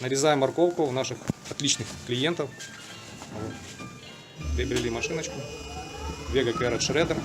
Нарезаем морковку у наших отличных клиентов. Приобрели машиночку. Vega Carrot Shredder.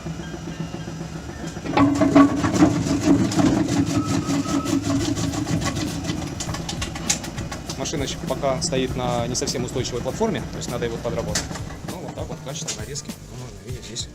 Машиночка пока стоит на не совсем устойчивой платформе, то есть надо его подработать. Ну, вот так вот, качество нарезки. Ну, можно видеть здесь.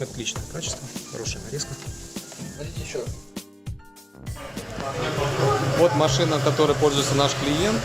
Отличное качество, хорошая нарезка. Смотрите еще. Вот машина, которой пользуется наш клиент.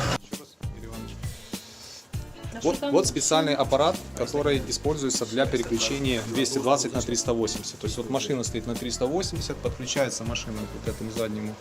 Вот, вот специальный аппарат, который используется для переключения 220 на 380. То есть вот машина стоит на 380, подключается машина к вот этому заднему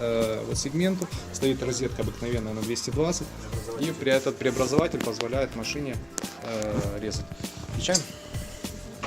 э, вот сегменту, стоит розетка обыкновенная на 220, и при этот преобразователь позволяет машине э, резать. Включаем?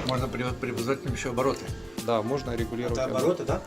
Можно при, преобразователем еще обороты. Да, можно регулировать. Это обороты, да?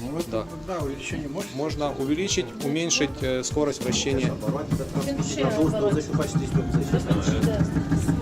Ну вот, Да. да, увеличение мощности. Можно увеличить, уменьшить э, скорость вращения. Обороты,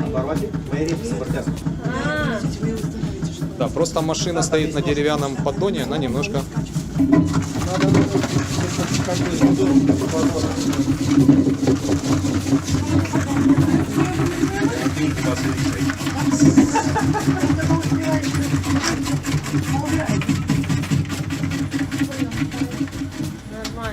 Обороты. Да, просто машина стоит на деревянном поддоне, она немножко Нормально.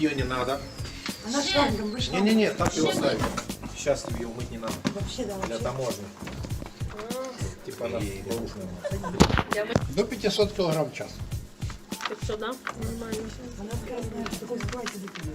Ее не надо. Она шлангом вышла. Не-не-не, так его ставим. Сейчас ее мыть не надо. Вообще, да, Для таможни. Типа она До 500 килограмм в час. так что, да? Нормально. Она сквайт или пиво.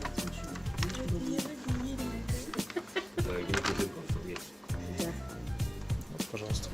Вот, пожалуйста.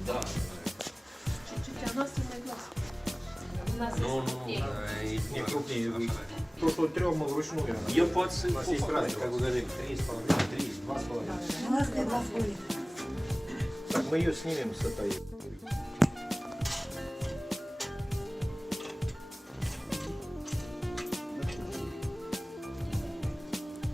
Чуть-чуть, а у нас. У нас есть Не крупнее. Просто трем мы вручную. Паци, У нас есть разные, как вы говорили, три с половиной, три, два с половиной. У нас для глаз будет. Так, мы ее снимем с этой.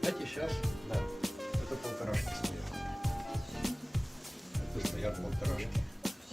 Знаете, сейчас, да, это полторашки стоят. Это стоят полторашки.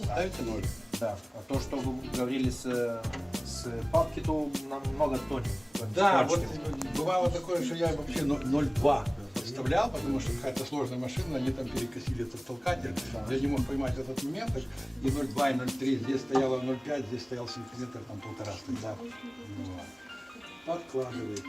Ставите ноль. Да. А то, что вы говорили с, с папки, то намного тоньше. Да, вот бывало такое, что я вообще но- 0,2 подставлял, потому что какая-то сложная машина, они там перекосили этот толкатель. Я не мог поймать этот момент. И 0,2, и 0,3, здесь стояло 0,5, здесь стоял сантиметр, там полтора стоял. Вот. Подкладываете.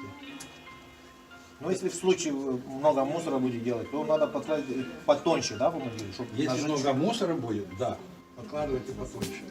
Но если в случае вы много мусора будете делать, то надо подкладывать потоньше, да, помогли? Чтобы Если много мусора будет, да, подкладывайте потоньше.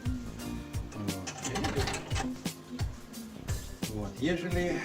Вот. Ежели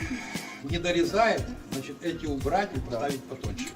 не дорезает, значит эти убрать и поставить потоньше.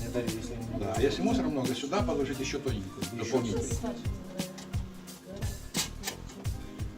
Не дарили, если не Да. Если мусора много, сюда положить еще тоненькую, дополнительную.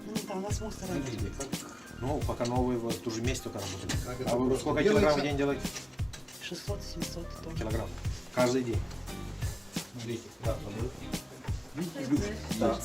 Ну да, у нас мусора. Смотрите, как, Ну, пока новые вот уже месяц только это А вы сколько делается. килограмм в день делаете? 600-700 тонн. Килограмм. Каждый день. Смотрите, Да, люфт. Да.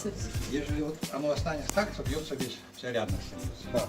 Ежели вот оно останется так, собьется весь, вся рядность. да.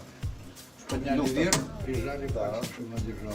Подняли Люфт. вверх, прижали Да. пальцем, чтобы он держал.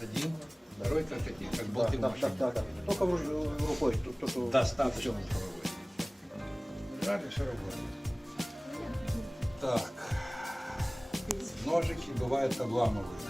Один, второй, как такие, как болты да, да, да, да. Только рукой. То, то, что Достаточно правовой. Жали, все работает. Так. Ножики бывают обламываются.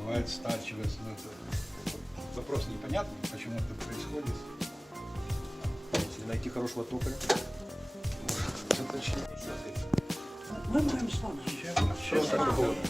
Бывает стачиваются. Но это вопрос непонятный, почему это происходит. Найти хорошего токаря. Мы моем шланг.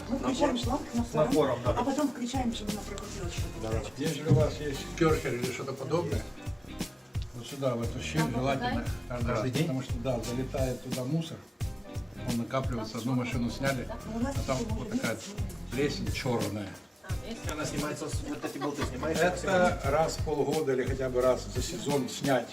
Мы включаем шланг напором, да. а потом включаем, чтобы она прокрутилась. чтобы Если у вас есть керхер или что-то подобное, вот сюда, в эту щель, желательно каждый, раз, день? потому что да, залетает туда мусор, он накапливается, одну машину сняли, а там вот такая плесень черная. Она снимается, вот эти болты снимаются. Это раз в полгода или хотя бы раз за сезон снять,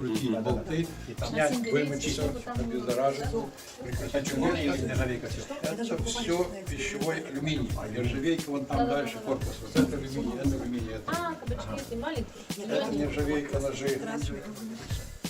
крутить Да-да-да. болты, И там- снять, На вымыть все, там обеззаражить, Это прикрутить чугун или нержавейка все? Это все пищевой алюминий. Нержавейка вон там дальше корпус. Вот это алюминий, это алюминий, это. А, кабачки эти маленькие. Это нержавейка ножи.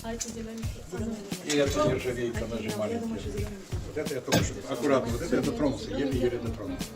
А. И это нержавейка ножи маленькие. Вот это я только что аккуратно, вот это я дотронулся, еле-еле дотронулся.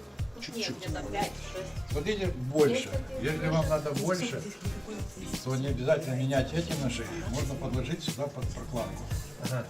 Чуть-чуть. Эти больше. Если вам надо больше, то не обязательно менять эти ножи. Можно подложить сюда под прокладку.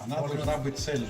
она должна быть цельной.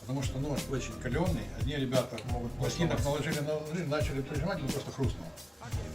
Потому что нож очень каленый. Одни ребята пластинок наложили на ножи, начали прижимать, он просто хрустнул.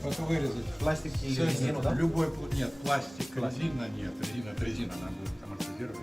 Просто вырезать. Пластик и резину, да? Любой, пл- нет, пластик, резина нет, резина, это резина, она будет амортизировать.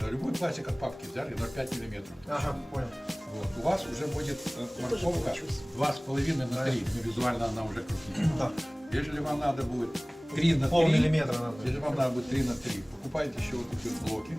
Э, Любой пластик от папки взяли 0,5 миллиметров. Ага, понял. Вот. У вас уже будет э, морковка 2,5 на 3, ну, визуально она уже крупнее. Да. Если вам надо будет 3 на 3, Полмиллиметра надо. если вам надо будет 3 на 3, покупайте еще вот такие вот блоки.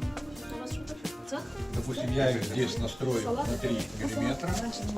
Допустим, я их здесь настрою на 3 миллиметра.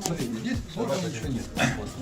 Смотрите, здесь сложного ничего нет.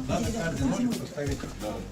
Надо каждый ножик поставить.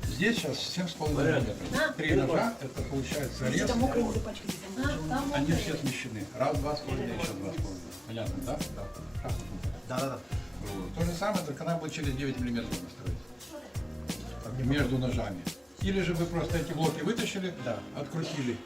Здесь сейчас 7,5 миллиметров. Три ножа, это получается рез. А, Они все смещены. Раз, два с половиной, еще два с половиной. Понятно, да? Да. Да, да, да. Вот. То же самое, только она будет через 9 миллиметров настроить. Между ножами. Или же вы просто эти блоки вытащили, открутили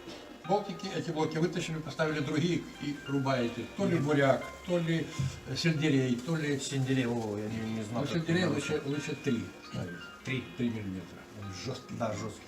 болтики, эти блоки вытащили, поставили другие и рубаете. То ли буряк, то ли э, сельдерей, то ли... Синделей, о, я не, не знал. Ну, сельдерей надо. лучше, лучше 3 ставить. Три. 3 миллиметра. Он жесткий. Да, жесткий.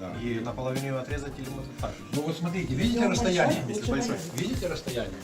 Да. И наполовину ее отрезать или можно так? Ну вот смотрите, видите расстояние? Если большой. Видите расстояние?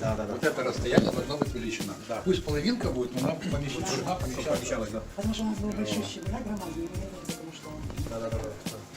Да, да, да. Вот это расстояние должно быть величина. Пусть половинка будет, но она помещена, должна. Помещалось, да. Потому что у нас был большущий буряк громадный, потому что он Да, да, да. да.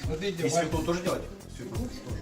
Смотрите, И светлую тоже делать? Светлую тоже.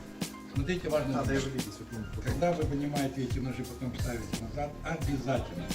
смотрите важно. Надо я же видеть светлую. Когда вы понимаете эти ножи, потом ставите назад, обязательно.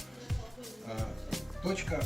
э, точка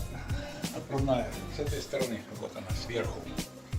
отправная с этой стороны, вот она, сверху.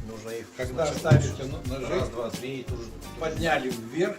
Нужно их Когда ставите ножи, Раз, два, три, подняли вверх,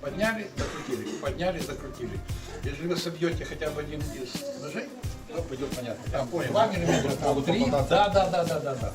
подняли, закрутили, подняли, закрутили. Если вы собьете хотя бы один из ножей, то пойдет понятно. Там понял. 2 миллиметра, там Могут 3, попадаться. да, да, да, да, да, да.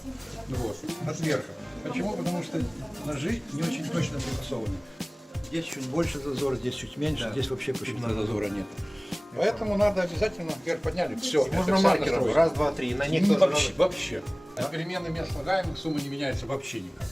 Ну Вот, от верха. Почему? Потому что ножи не очень точно припасованы. Здесь чуть больше зазор, здесь чуть меньше, здесь вообще почти зазора нет. Поэтому надо обязательно вверх подняли. Все, Можно маркером. Раз, два, три. На них вообще, вообще. От перемены мест слагаемых сумма не меняется вообще никак.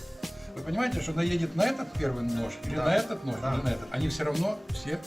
Вы понимаете, что наедет на этот первый нож, или Да. на этот нож, Да. или на этот. Они все равно все,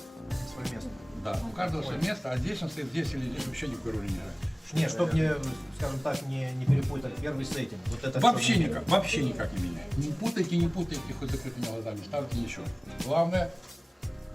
свое место. да, у каждого свое место, а здесь он стоит здесь или здесь, вообще никакой роли не играет. Нет, чтобы не, скажем так, не, не перепутать первый с этим. Вот это Вообще никак, вообще никак не меняет. Не путайте, не путайте, хоть закрытыми глазами, ставьте ничего. Главное,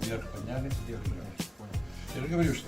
вверх подняли, вверх подняли. Я же говорю, что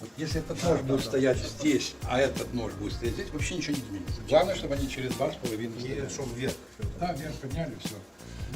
вот если этот нож будет стоять здесь, а этот нож будет стоять здесь, вообще ничего не изменится. Главное, чтобы они через два с половиной И стояли. чтобы вверх. Да, вверх подняли, все.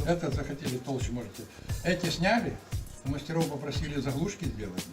Это захотели толще, можете. Эти сняли, у мастеров попросили заглушки сделать.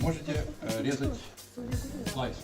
Можете э, резать слайс.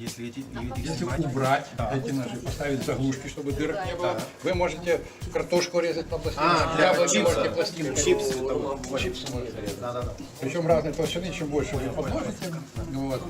Если эти, и эти Если снимать, убрать Да. эти ножи, поставить заглушки, чтобы дырок не было, вы можете картошку резать на пластинку, А, яблоки чипсы. можете пластинку. Чипсы там. Чипсы можете резать. Да, да, да. Причем разной толщины, чем больше вы подложите. Вот.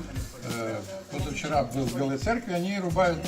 Э, Позавчера был в Белой церкви, они рубают,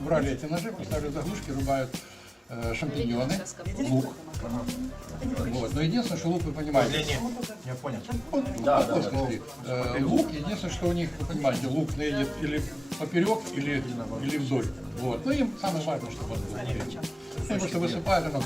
убрали эти ножи, поставили заглушки, рубают шампиньоны, лук. Вот. Но единственное, что лук, вы понимаете. Я понял. да, да, лук, единственное, что у них, вы понимаете, лук наедет или поперек, или, или вдоль. Вот. Ну им самое важное, чтобы он был. Они просто высыпают, оно?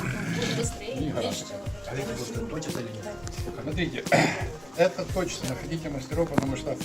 Смотрите, это точно, находите мастеров, потому что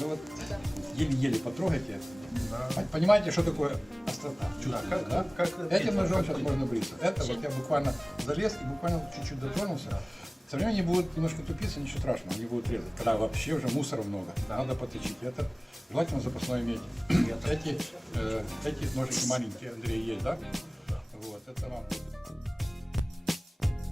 ну вот еле-еле потрогайте. А Понимаете, что такое острота? Чувствуете, да? как Этим ножом сейчас можно бриться. Это вот я буквально залез и буквально чуть-чуть дотронулся. Со временем они будут немножко тупиться, ничего страшного, они будут резать. Когда вообще уже мусора много, надо поточить. Это желательно запасное иметь. Эти, э, эти ножики маленькие, Андрей, есть, да? Вот, это вам